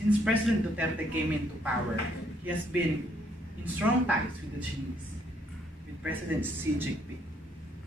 since President Duterte came into power, he has been in strong ties with the Chinese, with President Xi Jinping,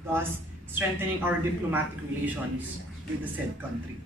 thus strengthening our diplomatic relations with the said country.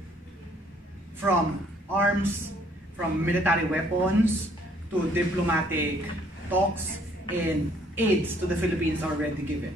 From arms, from military weapons, to diplomatic talks and aids to the Philippines already given.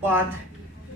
But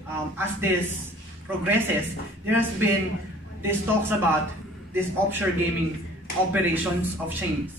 um, as this progresses, there has been these talks about this offshore gaming operations of Chinese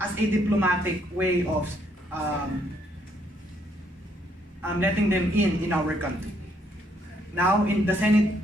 as a diplomatic way of um, um, letting them in in our country. Now, in the Senate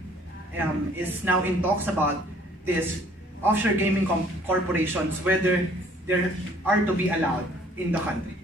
um, is now in talks about this offshore gaming corporations whether they are to be allowed in the country.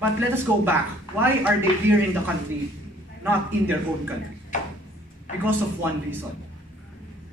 But let us go back. Why are they here in the country, not in their own country? Because of one reason.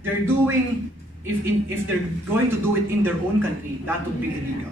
They're doing, if, in, if they're going to do it in their own country, that would be illegal.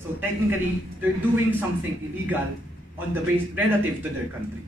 So technically, they're doing something illegal on the base relative to their country.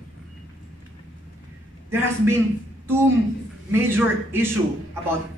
There has been two major issue about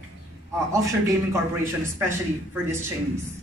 uh, offshore gaming corporation, especially for this Chinese.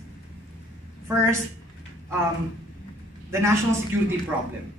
First, um, the national security problem.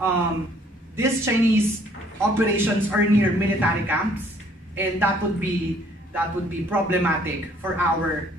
Um, these Chinese operations are near military camps, and that would be that would be problematic for our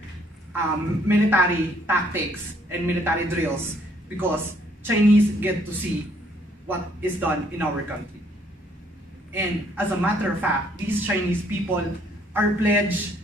um, military tactics and military drills because Chinese get to see what is done in our country. And as a matter of fact, these Chinese people are pledged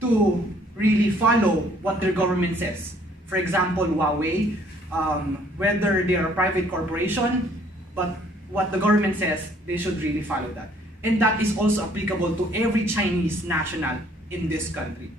to really follow what their government says. For example, Huawei, um, whether they are a private corporation, but what the government says, they should really follow that. And that is also applicable to every Chinese national in this country.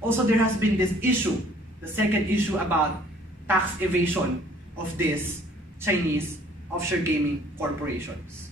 Also, there has been this issue, the second issue about tax evasion of these Chinese offshore gaming corporations.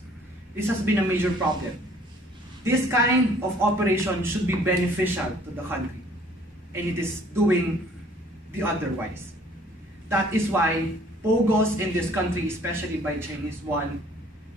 This has been a major problem. This kind of operation should be beneficial to the country, and it is doing the otherwise. That is why POGOs in this country, especially by Chinese one,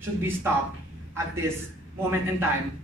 should be stopped at this moment in time.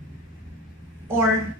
Or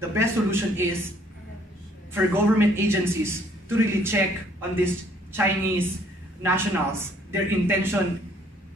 the best solution is for government agencies to really check on these Chinese nationals, their intention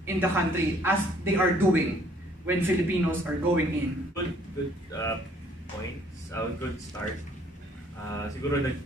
in the country as they are doing when Filipinos are going in. Good, good uh, points. A good start. Uh, siguro nag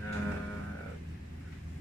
uh,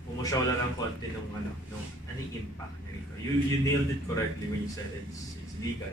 lang ng konti ano, nung ano impact. You, you nailed it correctly when you said it's, it's legal.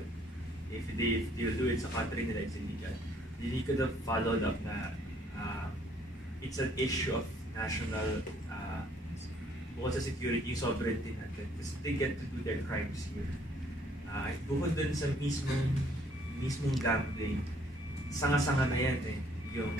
If they, if they do it sa country nila, it's illegal. You could have followed up na uh, it's an issue of national uh, bukod sa security, sovereignty natin. Because they get to do their crimes here. Uh, bukod dun sa mismong mismong gambling, sanga-sanga na yan eh. Yung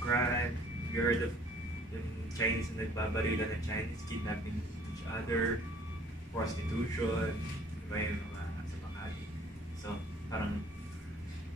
crime, you heard of Chinese na nagbabarila ng Chinese, kidnapping each other, prostitution, iba yung mga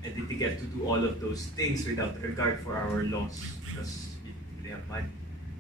and they get to do all of those things without regard for our laws because they have money.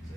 So.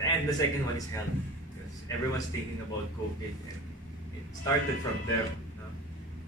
And the second one is health because everyone's thinking about COVID and it started from them.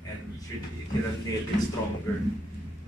And you should, have nailed it stronger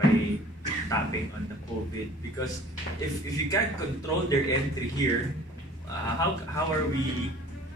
by tapping on the COVID because if, if you can't control their entry here, uh, how how are we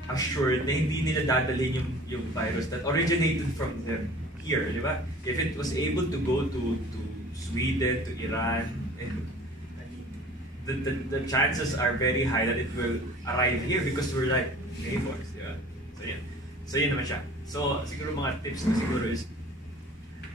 assured na hindi nila dadalhin yung, yung virus that originated from them here, di ba? If it was able to go to to Sweden, to Iran, and the, the, the chances are very high that it will arrive here because we're like neighbors, di ba? So yun. So yun naman siya. So siguro mga tips na siguro is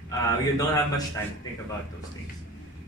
uh, you don't have much time to think about those things.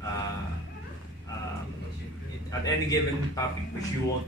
Uh, um, at any given topic which you won't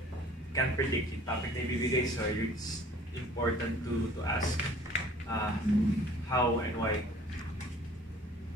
can predict yung topic na ibibigay sa'yo, it's important to, to ask uh, how and why.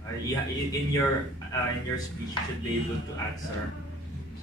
Uh, in your uh, in your speech, you should be able to answer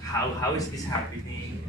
how how is this happening?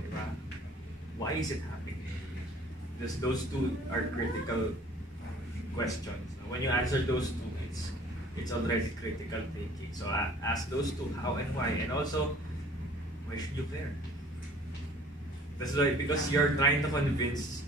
Why is it happening? Because those two are critical questions. When you answer those two, it's it's already critical thinking. So uh, ask those two how and why, and also why should you care? That's why because you're trying to convince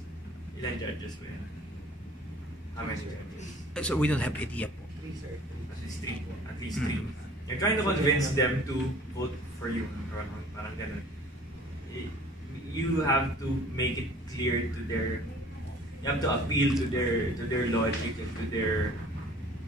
ilan judges ba yan? How many judges? So we don't have idea po. At least three po. At least three. You're trying to convince them to vote for you. Parang, parang ganun. Y- You have to make it clear to their you have to appeal to their to their logic and to their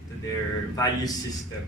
to their value system.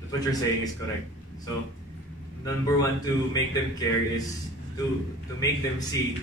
That's what you're saying is correct. So number one to make them care is to to make them see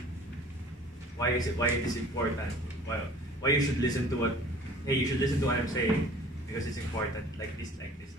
why is it why it is important. Why why you should listen to what hey you should listen to what I'm saying because it's important like this like this